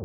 I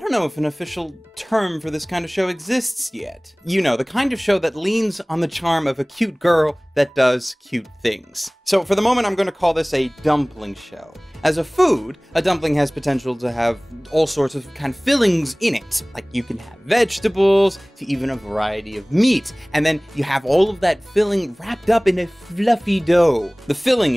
don't know if an official term for this kind of show exists yet. You know, the kind of show that leans on the charm of a cute girl that does cute things. So for the moment, I'm going to call this a dumpling show. As a food, a dumpling has potential to have all sorts of kind of fillings in it. Like you can have vegetables to even a variety of meat. And then you have all of that filling wrapped up in a fluffy dough. The filling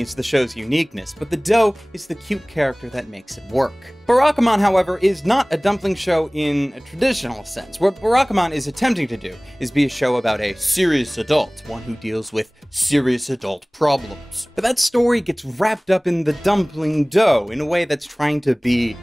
is the show's uniqueness, but the dough is the cute character that makes it work. Barakamon, however, is not a dumpling show in a traditional sense. What Barakamon is attempting to do is be a show about a serious adult, one who deals with serious adult problems. But that story gets wrapped up in the dumpling dough in a way that's trying to be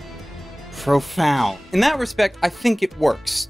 profound. In that respect, I think it works.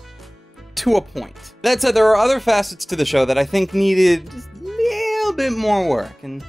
To a point. That said, there are other facets to the show that I think needed a little bit more work, and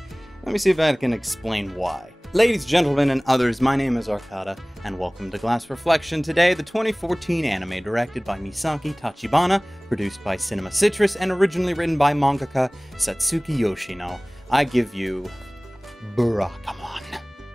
let me see if I can explain why. Ladies, gentlemen, and others, my name is Arkada, and welcome to Glass Reflection. Today, the 2014 anime directed by Masaki Tachibana, produced by Kinema Citrus, and originally written by mangaka Satsuki Yoshino. I give you Barakamon.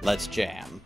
Let's jam.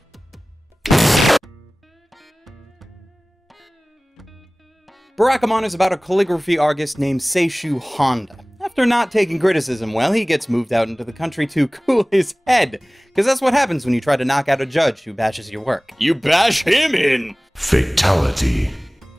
Barakamon is about a calligraphy artist named Seishu Handa. After not taking criticism well, he gets moved out into the country to cool his head. Because that's what happens when you try to knock out a judge who bashes your work. You bash him in! Fatality.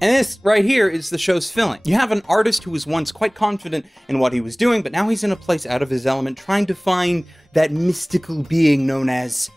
And this right here is the show's filling. You have an artist who was once quite confident in what he was doing, but now he's in a place out of his element trying to find that mystical being known as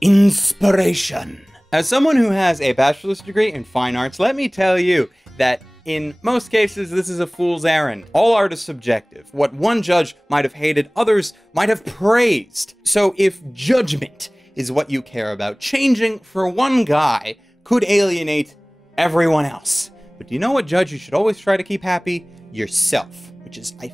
inspiration. As someone who has a bachelor's degree in fine arts, let me tell you that in most cases, this is a fool's errand. All art is subjective. What one judge might have hated, others might have praised. So if judgment is what you care about, changing for one guy could alienate everyone else. But do you know what judge you should always try to keep happy? Yourself. Which is, I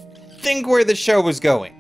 think, where the show was going.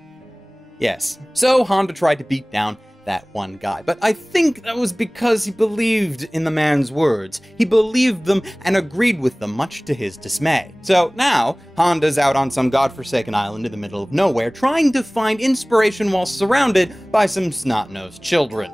Yes. So Handa tried to beat down that one guy. But I think that was because he believed in the man's words. He believed them and agreed with them, much to his dismay. So now, Handa's out on some godforsaken island in the middle of nowhere, trying to find inspiration while surrounded by some snot-nosed children.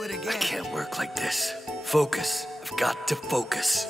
Do it again. I can't work like this. Focus. I've got to focus.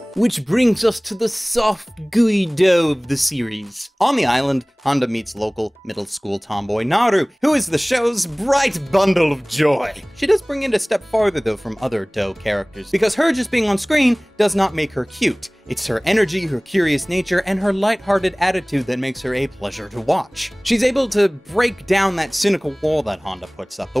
Which brings us to the soft, gooey dough of the series. On the island, Honda meets local middle school tomboy Naru, who is the show's bright bundle of joy. She does bring it a step farther though from other dough characters, because her just being on screen does not make her cute. It's her energy, her curious nature, and her light-hearted attitude that makes her a pleasure to watch. She's able to break down that cynical wall that Handa puts up, the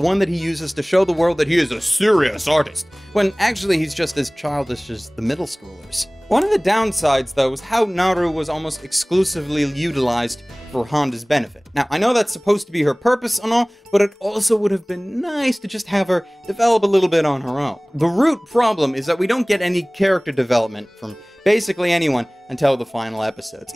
one that he uses to show the world that he is a serious artist, when actually he's just as childish as the middle schoolers. One of the downsides, though, is how Naru was almost exclusively utilized for Handa's benefit. Now, I know that's supposed to be her purpose and all, but it also would have been nice to just have her develop a little bit on her own. The root problem is that we don't get any character development from basically anyone until the final episodes.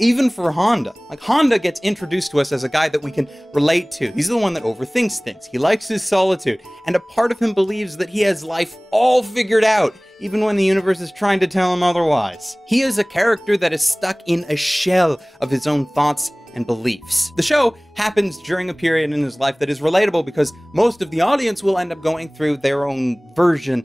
Even for Handa. Like, Handa gets introduced to us as a guy that we can relate to. He's the one that overthinks things. He likes his solitude, and a part of him believes that he has life all figured out, even when the universe is trying to tell him otherwise. He is a character that is stuck in a shell of his own thoughts and beliefs. The show happens during a period in his life that is relatable because most of the audience will end up going through their own version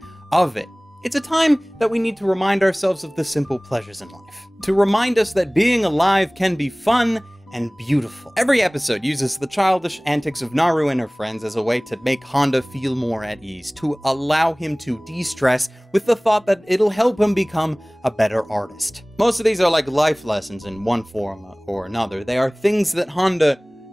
of it. It's a time that we need to remind ourselves of the simple pleasures in life. To remind us that being alive can be fun and beautiful. Every episode uses the childish antics of Naru and her friends as a way to make Handa feel more at ease, to allow him to de-stress with the thought that it'll help him become a better artist. Most of these are like life lessons in one form or another. They are things that Handa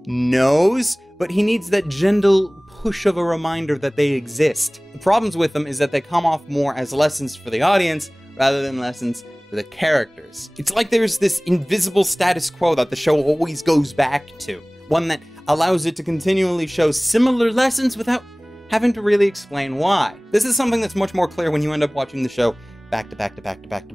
knows, but he needs that gentle push of a reminder that they exist. The problems with them is that they come off more as lessons for the audience rather than lessons for the characters. It's like there's this invisible status quo that the show always goes back to, one that allows it to continually show similar lessons without having to really explain why. This is something that's much more clear when you end up watching the show back to back to back to back to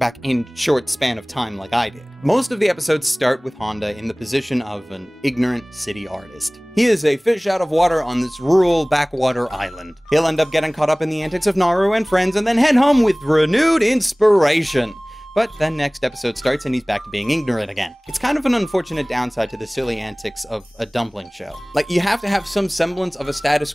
back in short span of time like I did. Most of the episodes start with Handa in the position of an ignorant city artist. He is a fish out of water on this rural backwater island. He'll end up getting caught up in the antics of Naru and friends and then head home with renewed inspiration. But then next episode starts and he's back to being ignorant again. It's kind of an unfortunate downside to the silly antics of a dumpling show. Like, you have to have some semblance of a status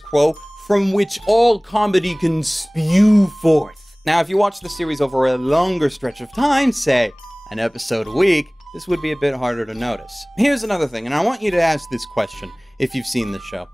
quo from which all comedy can spew forth. Now, if you watch the series over a longer stretch of time, say an episode a week, this would be a bit harder to notice. Here's another thing, and I want you to ask this question if you've seen the show.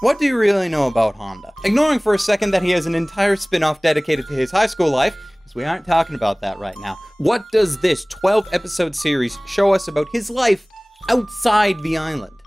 What do you really know about Handa? Ignoring for a second that he has an entire spin off dedicated to his high school life, because we aren't talking about that right now. What does this 12 episode series show us about his life outside the island?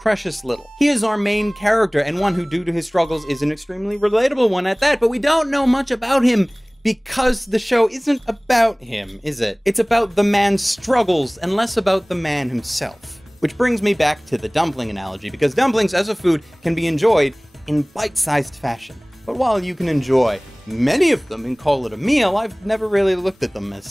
Precious little. He is our main character and one who, due to his struggles, is an extremely relatable one at that, but we don't know much about him because the show isn't about him, is it? It's about the man's struggles and less about the man himself. Which brings me back to the dumpling analogy, because dumplings as a food can be enjoyed in bite-sized fashion. But while you can enjoy many of them and call it a meal, I've never really looked at them as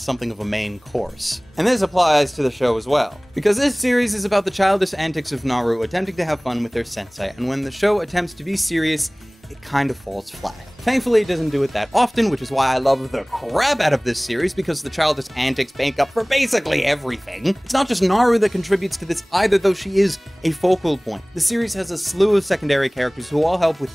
something of a main course. And this applies to the show as well. Because this series is about the childish antics of Naru attempting to have fun with their sensei, and when the show attempts to be serious, it kind of falls flat. Thankfully, it doesn't do it that often, which is why I love the crap out of this series, because the childish antics make up for basically everything. It's not just Naru that contributes to this either, though she is a focal point. The series has a slew of secondary characters who all help with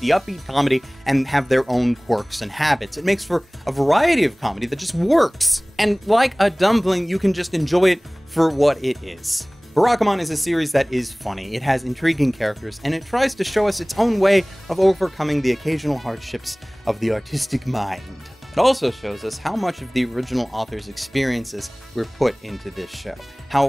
the upbeat comedy and have their own quirks and habits. It makes for a variety of comedy that just works. And like a dumpling, you can just enjoy it for what it is. Barakamon is a series that is funny, it has intriguing characters, and it tries to show us its own way of overcoming the occasional hardships of the artistic mind. It also shows us how much of the original author's experiences were put into this show, how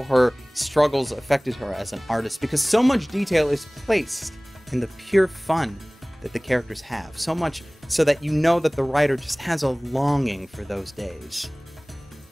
her struggles affected her as an artist, because so much detail is placed in the pure fun that the characters have, so much so that you know that the writer just has a longing for those days,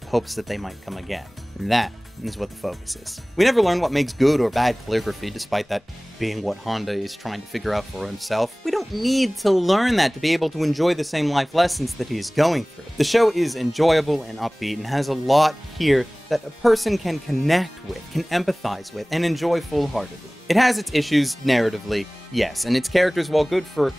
hopes that they might come again. And that is what the focus is. We never learn what makes good or bad calligraphy, despite that being what Handa is trying to figure out for himself. We don't need to learn that to be able to enjoy the same life lessons that he is going through. The show is enjoyable and upbeat and has a lot here that a person can connect with, can empathize with, and enjoy full-heartedly. It has its issues narratively, yes, and its characters, while good for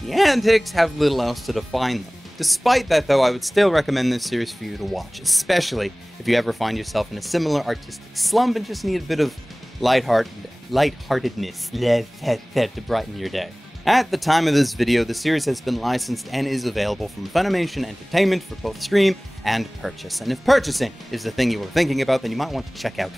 the antics, have little else to define them. Despite that, though, I would still recommend this series for you to watch, especially if you ever find yourself in a similar artistic slump and just need a bit of lightheart lightheartedness to brighten your day. At the time of this video, the series has been licensed and is available from Funimation Entertainment for both stream and purchase. And if purchasing is the thing you were thinking about, then you might want to check out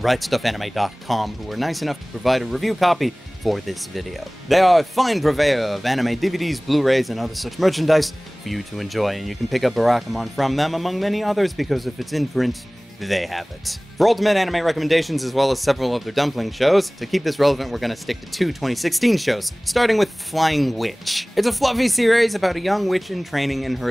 RightStufAnime.com, who were nice enough to provide a review copy for this video. They are a fine purveyor of anime DVDs, Blu-rays, and other such merchandise for you to enjoy, and you can pick up Barakamon from them, among many others, because if it's in print, they have it. For ultimate anime recommendations, as well as several other dumpling shows, to keep this relevant, we're going to stick to two 2016 shows, starting with Flying Witch. It's a fluffy series about a young witch in training and her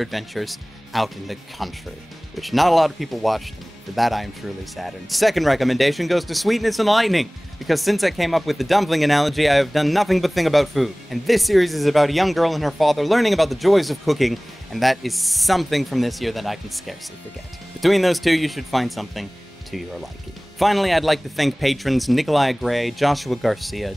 adventures out in the country, which not a lot of people watched, for that I am truly saddened. Second recommendation goes to Sweetness and Lightning, because since I came up with the dumpling analogy, I have done nothing but think about food. And this series is about a young girl and her father learning about the joys of cooking, and that is something from this year that I can scarcely forget. Between those two, you should find something to your liking. Finally, I'd like to thank patrons Nikolai Gray, Joshua Garcia,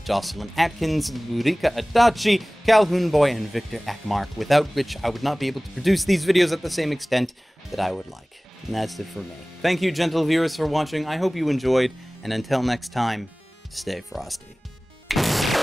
Jocelyn Atkins, Lurika Adachi, Calhoun Boy, and Victor Akmark, without which I would not be able to produce these videos at the same extent that I would like. And that's it for me. Thank you, gentle viewers, for watching. I hope you enjoyed, and until next time, stay frosty.